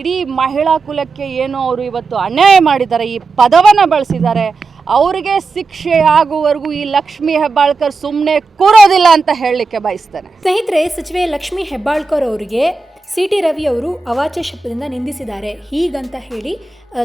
ಇಡೀ ಮಹಿಳಾ ಕುಲಕ್ಕೆ ಏನು ಅವರು ಇವತ್ತು ಅನ್ಯಾಯ ಮಾಡಿದ್ದಾರೆ, ಈ ಪದವನ್ನು ಬಳಸಿದ್ದಾರೆ, ಅವರಿಗೆ ಶಿಕ್ಷೆ ಆಗುವವರೆಗೂ ಈ ಲಕ್ಷ್ಮಿ ಹೆಬ್ಬಾಳ್ಕರ್ ಸುಮ್ಮನೆ ಕೂರೋದಿಲ್ಲ ಅಂತ ಹೇಳಲಿಕ್ಕೆ ಬಯಸ್ತೇನೆ. ಸ್ನೇಹಿತರೆ, ಸಚಿವೆ ಲಕ್ಷ್ಮಿ ಹೆಬ್ಬಾಳ್ಕರ್ ಅವರಿಗೆ ಸಿ ಟಿ ರವಿ ಅವರು ಅವಾಚ್ಯ ಶಬ್ದದಿಂದ ನಿಂದಿಸಿದ್ದಾರೆ. ಹೀಗಂತ ಹೇಳಿ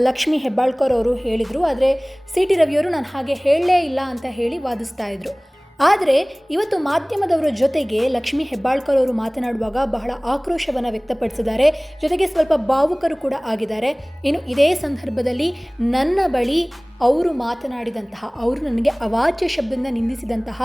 ಲಕ್ಷ್ಮಿ ಹೆಬ್ಬಾಳ್ಕರ್ ಅವರು ಹೇಳಿದರು, ಆದರೆ ಸಿ ಟಿ ರವಿಯವರು ನಾನು ಹಾಗೆ ಹೇಳಲೇ ಇಲ್ಲ ಅಂತ ಹೇಳಿ ವಾದಿಸ್ತಾ ಇದ್ರು. ಆದರೆ ಇವತ್ತು ಮಾಧ್ಯಮದವರ ಜೊತೆಗೆ ಲಕ್ಷ್ಮಿ ಹೆಬ್ಬಾಳ್ಕರ್ ಅವರು ಮಾತನಾಡುವಾಗ ಬಹಳ ಆಕ್ರೋಶವನ್ನು ವ್ಯಕ್ತಪಡಿಸಿದ್ದಾರೆ. ಜೊತೆಗೆ ಸ್ವಲ್ಪ ಭಾವುಕರು ಕೂಡ ಆಗಿದ್ದಾರೆ. ಇನ್ನು ಇದೇ ಸಂದರ್ಭದಲ್ಲಿ ನನ್ನ ಬಳಿ ಅವರು ಮಾತನಾಡಿದಂತಹ, ಅವರು ನನಗೆ ಅವಾಚ್ಯ ಶಬ್ದದಿಂದ ನಿಂದಿಸಿದಂತಹ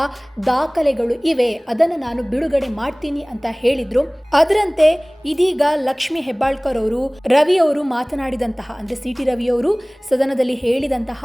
ದಾಖಲೆಗಳು ಇವೆ. ಅದನ್ನು ನಾನು ಬಿಡುಗಡೆ ಮಾಡ್ತೀನಿ ಅಂತ ಹೇಳಿದ್ರು. ಅದರಂತೆ ಇದೀಗ ಲಕ್ಷ್ಮಿ ಹೆಬ್ಬಾಳ್ಕರ್ ಅವರು, ರವಿ ಅವರು ಮಾತನಾಡಿದಂತಹ, ಅಂದರೆ ಸಿ ಟಿ ರವಿ ಅವರು ಸದನದಲ್ಲಿ ಹೇಳಿದಂತಹ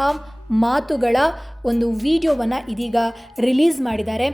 ಮಾತುಗಳ ಒಂದು ವಿಡಿಯೋವನ್ನು ಇದೀಗ ರಿಲೀಸ್ ಮಾಡಿದ್ದಾರೆ.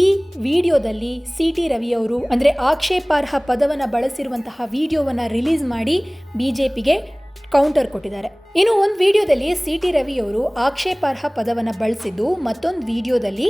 ಈ ವಿಡಿಯೋದಲ್ಲಿ ಸಿ ಟಿ ರವಿಯವರು ಅಂದರೆ ಆಕ್ಷೇಪಾರ್ಹ ಪದವನ್ನು ಬಳಸಿರುವಂತಹ ವಿಡಿಯೋವನ್ನು ರಿಲೀಸ್ ಮಾಡಿ ಬಿ ಕೌಂಟರ್ ಕೊಟ್ಟಿದ್ದಾರೆ. ಇನ್ನು ಒಂದು ವಿಡಿಯೋದಲ್ಲಿ ಸಿ ಟಿ ರವಿಯವರು ಆಕ್ಷೇಪಾರ್ಹ ಪದವನ್ನು ಬಳಸಿದ್ದು ಮತ್ತೊಂದು ವಿಡಿಯೋದಲ್ಲಿ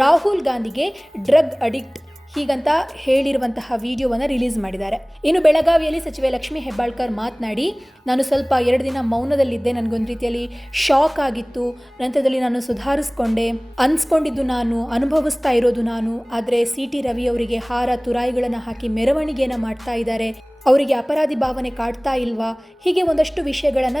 ರಾಹುಲ್ ಗಾಂಧಿಗೆ ಡ್ರಗ್ ಅಡಿಕ್ಟ್ ಹೀಗಂತ ಹೇಳಿರುವಂತಹ ವಿಡಿಯೋವನ್ನು ರಿಲೀಸ್ ಮಾಡಿದ್ದಾರೆ. ಇನ್ನು ಬೆಳಗಾವಿಯಲ್ಲಿ ಸಚಿವೆ ಲಕ್ಷ್ಮಿ ಹೆಬ್ಬಾಳ್ಕರ್ ಮಾತನಾಡಿ, ನಾನು ಸ್ವಲ್ಪ ಎರಡು ದಿನ ಮೌನದಲ್ಲಿದ್ದೆ, ನನಗೊಂದು ರೀತಿಯಲ್ಲಿ ಶಾಕ್ ಆಗಿತ್ತು. ನಂತರದಲ್ಲಿ ನಾನು ಸುಧಾರಿಸ್ಕೊಂಡೆ, ಅನ್ಸ್ಕೊಂಡಿದ್ದು ನಾನು, ಅನುಭವಿಸ್ತಾ ಇರೋದು ನಾನು. ಆದರೆ ಸಿ ಟಿ ರವಿ ಅವರಿಗೆ ಹಾರ ತುರಾಯಿಗಳನ್ನು ಹಾಕಿ ಮೆರವಣಿಗೆಯನ್ನು ಮಾಡ್ತಾ ಇದ್ದಾರೆ. ಅವರಿಗೆ ಅಪರಾಧಿ ಭಾವನೆ ಕಾಡ್ತಾ ಇಲ್ವಾ? ಹೀಗೆ ಒಂದಷ್ಟು ವಿಷಯಗಳನ್ನು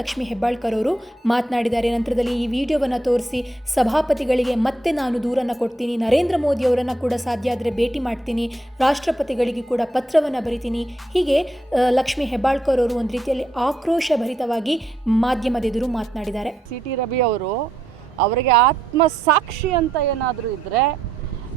ಲಕ್ಷ್ಮಿ ಹೆಬ್ಬಾಳ್ಕರ್ ಅವರು ಮಾತನಾಡಿದ್ದಾರೆ. ನಂತರದಲ್ಲಿ ಈ ವಿಡಿಯೋವನ್ನು ತೋರಿಸಿ ಸಭಾಪತಿಗಳಿಗೆ ಮತ್ತೆ ನಾನು ದೂರನ್ನು ಕೊಡ್ತೀನಿ. ನರೇಂದ್ರ ಮೋದಿ ಅವರನ್ನು ಕೂಡ ಸಾಧ್ಯ ಆದರೆ ಭೇಟಿ ಮಾಡ್ತೀನಿ. ರಾಷ್ಟ್ರಪತಿಗಳಿಗೆ ಕೂಡ ಪತ್ರವನ್ನು ಬರಿತೀನಿ. ಹೀಗೆ ಲಕ್ಷ್ಮಿ ಹೆಬ್ಬಾಳ್ಕರ್ ಅವರು ಒಂದು ರೀತಿಯಲ್ಲಿ ಆಕ್ರೋಶಭರಿತವಾಗಿ ಮಾಧ್ಯಮದ ಎದುರು ಮಾತನಾಡಿದ್ದಾರೆ. ಸಿ. ಟಿ. ರವಿ ಅವರು ಅವರಿಗೆ ಆತ್ಮ ಸಾಕ್ಷಿ ಅಂತ ಏನಾದರೂ ಇದ್ದರೆ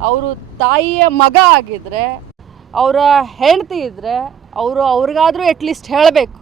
ಅವರು ತಾಯಿಯ ಮಗ ಆಗಿದ್ದರೆ ಅವರ ಹೆಂಡತಿ ಇದ್ದರೆ ಅವರು ಅವ್ರಿಗಾದರೂ ಅಟ್ಲೀಸ್ಟ್ ಹೇಳಬೇಕು.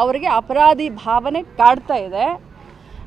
ಅವರಿಗೆ ಅಪರಾಧಿ ಭಾವನೆ ಕಾಡ್ತಾ ಇದೆ.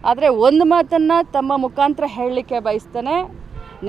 ಆದರೆ ಒಂದು ಮಾತನ್ನು ತಮ್ಮ ಮುಖಾಂತರ ಹೇಳಲಿಕ್ಕೆ ಬಯಸ್ತೇನೆ.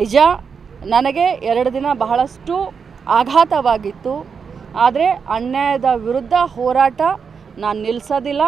ನಿಜ, ನನಗೆ ಎರಡು ದಿನ ಬಹಳಷ್ಟು ಆಘಾತವಾಗಿತ್ತು. ಆದರೆ ಅನ್ಯಾಯದ ವಿರುದ್ಧ ಹೋರಾಟ ನಾನು ನಿಲ್ಲಿಸೋದಿಲ್ಲ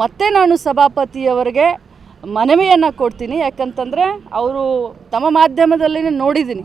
ಮತ್ತೆ ನಾನು ಸಭಾಪತಿಯವರಿಗೆ ಮನವಿಯನ್ನು ಕೊಡ್ತೀನಿ. ಯಾಕಂತಂದರೆ ಅವರು ತಮ್ಮ ಮಾಧ್ಯಮದಲ್ಲಿ ನೋಡಿದ್ದೀನಿ.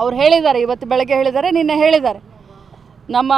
ಅವ್ರು ಹೇಳಿದ್ದಾರೆ, ಇವತ್ತು ಬೆಳಗ್ಗೆ ಹೇಳಿದ್ದಾರೆ, ನಿನ್ನೆ ಹೇಳಿದ್ದಾರೆ. ನಮ್ಮ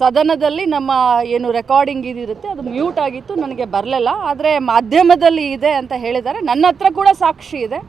ಸದನದಲ್ಲಿ ನಮ್ಮ ಏನು ರೆಕಾರ್ಡಿಂಗ್ ಇದಿರುತ್ತೆ ಅದು ಮ್ಯೂಟ್ ಆಗಿತ್ತು, ನನಗೆ ಬರಲಿಲ್ಲ. ಆದರೆ ಮಾಧ್ಯಮದಲ್ಲಿ ಇದೆ ಅಂತ ಹೇಳಿದ್ದಾರೆ. ನನ್ನ ಹತ್ರ ಕೂಡ ಸಾಕ್ಷಿ ಇದೆ.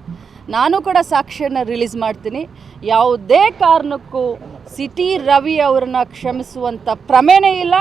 ನಾನು ಕೂಡ ಸಾಕ್ಷಿಯನ್ನು ರಿಲೀಸ್ ಮಾಡ್ತೀನಿ. ಯಾವುದೇ ಕಾರಣಕ್ಕೂ ಸಿಟಿ ರವಿ ಅವರನ್ನ ಕ್ಷಮಿಸುವಂಥ ಪ್ರಮೇನೇ ಇಲ್ಲ.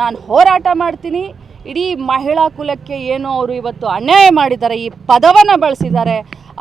ನಾನು ಹೋರಾಟ ಮಾಡ್ತೀನಿ. ಇಡೀ ಮಹಿಳಾ ಕುಲಕ್ಕೆ ಏನು ಅವರು ಇವತ್ತು ಅನ್ಯಾಯ ಮಾಡಿದ್ದಾರೆ. ಈ ಪದವನ್ನು ಬಳಸಿದ್ದಾರೆ.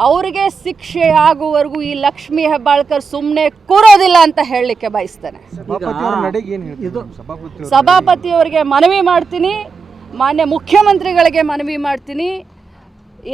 ಅವರಿಗೆ ಶಿಕ್ಷೆ ಆಗುವವರೆಗೂ ಈ ಲಕ್ಷ್ಮಿ ಹೆಬ್ಬಾಳ್ಕರ್ ಸುಮ್ಮನೆ ಕೂರೋದಿಲ್ಲ ಅಂತ ಹೇಳಲಿಕ್ಕೆ ಬಯಸ್ತೇನೆ. ಸಭಾಪತಿಯವರಿಗೆ ಮನವಿ ಮಾಡ್ತೀನಿ ಮಾನ್ಯ ಮುಖ್ಯಮಂತ್ರಿಗಳಿಗೆ ಮನವಿ ಮಾಡ್ತೀನಿ.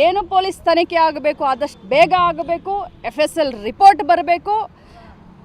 ಏನು ಪೊಲೀಸ್ ತನಿಖೆ ಆಗಬೇಕು ಆದಷ್ಟು ಬೇಗ ಆಗಬೇಕು ಎಫ್ ಎಸ್ ಎಲ್ ರಿಪೋರ್ಟ್ ಬರಬೇಕು.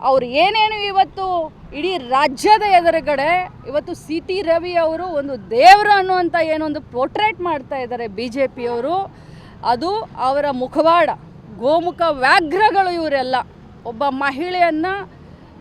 ಅವ್ರು ಏನೇನು ಇವತ್ತು ಇಡೀ ರಾಜ್ಯದ ಎದುರುಗಡೆ ಇವತ್ತು ಸಿ ಟಿ ರವಿ ಅವರು ಒಂದು ದೇವರು ಅನ್ನುವಂಥ ಏನೊಂದು ಪೋರ್ಟ್ರೇಟ್ ಮಾಡ್ತಾ ಇದ್ದಾರೆ ಬಿ ಜೆ ಪಿಯವರು ಅದು ಅವರ ಮುಖವಾಡ ಗೋಮುಖ ವ್ಯಾಘ್ರಗಳು ಇವರೆಲ್ಲ. ಒಬ್ಬ ಮಹಿಳೆಯನ್ನು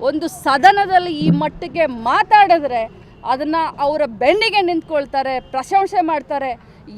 ಒಂದು ಸದನದಲ್ಲಿ ಈ ಮಟ್ಟಿಗೆ ಮಾತಾಡಿದ್ರೆ ಅದನ್ನು ಅವರ ಬೆನ್ನಿಗೆ ನಿಂತ್ಕೊಳ್ತಾರೆ ಪ್ರಶಂಸೆ ಮಾಡ್ತಾರೆ.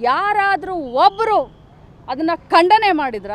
ಯಾರಾದರೂ ಒಬ್ಬರು ಅದನ್ನು ಖಂಡನೆ ಮಾಡಿದ್ರ?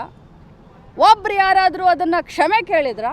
ಒಬ್ರು ಯಾರಾದರೂ ಅದನ್ನು ಕ್ಷಮೆ ಕೇಳಿದ್ರ?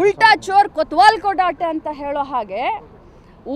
ಉಲ್ಟಾ ಚೋರ್ ಕೊತ್ವಾಲ್ ಕೊಡಾಟೆ ಅಂತ ಹೇಳೋ ಹಾಗೆ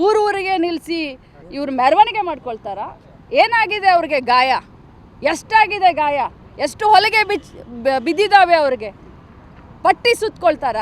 ಊರೂರಿಗೆ ನಿಲ್ಲಿಸಿ ಇವ್ರು ಮೆರವಣಿಗೆ ಮಾಡ್ಕೊಳ್ತಾರ? ಏನಾಗಿದೆ ಅವ್ರಿಗೆ ಗಾಯ? ಎಷ್ಟಾಗಿದೆ ಗಾಯ? ಎಷ್ಟು ಹೊಲಿಗೆ ಬಿಚ್ ಬಿದ್ದಿದ್ದಾವೆ ಅವ್ರಿಗೆ? ಪಟ್ಟಿ ಸುತ್ತಕೊಳ್ತಾರ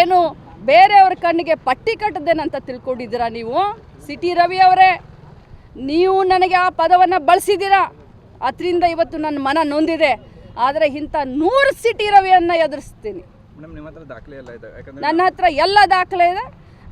ಏನು ಬೇರೆಯವ್ರ ಕಣ್ಣಿಗೆ ಪಟ್ಟಿ ಕಟ್ಟದೇನಂತ ತಿಳ್ಕೊಂಡಿದ್ದೀರಾ ನೀವು? ಸಿಟಿ ರವಿ ಅವರೇ ನೀವು ನನಗೆ ಆ ಪದವನ್ನು ಬಳಸಿದ್ದೀರಾ? ಅದರಿಂದ ಇವತ್ತು ನನ್ನ ಮನ ನೊಂದಿದೆ. ಆದರೆ ಇಂಥ ನೂರು ಸಿಟಿ ರವಿಯನ್ನು ಎದುರಿಸ್ತೀನಿ. ನನ್ನ ಹತ್ರ ಎಲ್ಲ ದಾಖಲೆ ಇದೆ.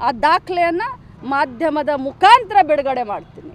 ಆ ದಾಖಲೆಯನ್ನು ಮಾಧ್ಯಮದ ಮುಖಾಂತರ ಬಿಡುಗಡೆ ಮಾಡ್ತೀನಿ.